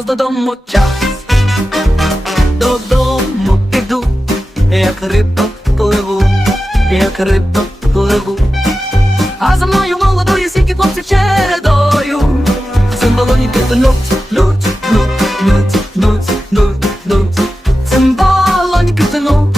час додому, час додому піду, як риба пливу, як риба пливу. А за мною молодою сіки хлопців чередою. Цимбалоні піднуть, нуть, нуть, нуть, нуть, нуть, нуть. Цимбалоні піднуть.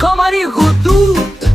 Комарі гудуть,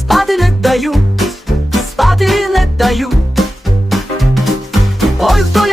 спати не дають, спати не дають. Ой, хто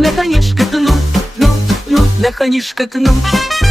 нехай ніжки тну, ну, ну, нехай ніжки тнуть.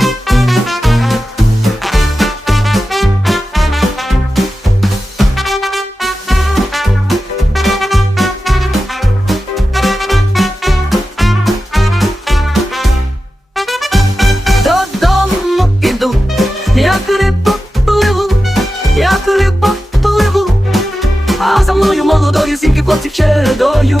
Молодою сімки хлопців чередою.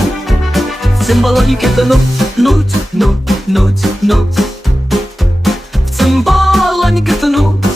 Цимбалоніки тонуть, нуть, нуть, нуть, нуть. Цимбалоніки тонуть,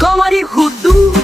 комарі гудуть,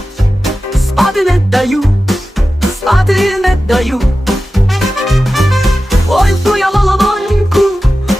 спати не дають, спати не дають. Ой, ту я головоньку,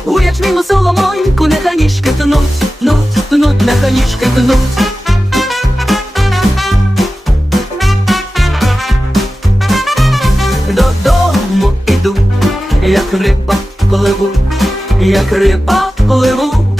у ячміну соломоньку, нехай ніжки тнуть, нуть, тнуть, нехай ніжки тнуть. Риба пливу, як риба пливу,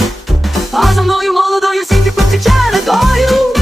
а за мною молодою сіті чередою.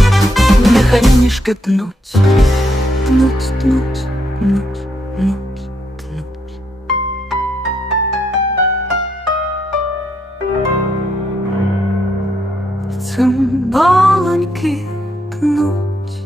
Нехай ніжки тнуть, тнуть, тнуть, тнуть, тнуть. Цимбалоньки тнуть,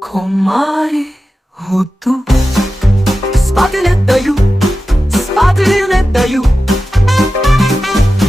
комарі гудуть, спати не даю, спати не даю.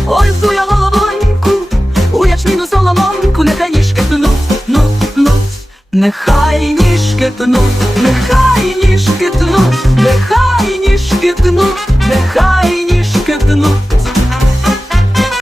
Ой, зуя головоньку, у ячміну соломонку, нехай ніжки тнуть, нуть, нуть, нехай ніжки тнуть, нехай ніжки тнуть, нехай ніжки тнуть, нехай.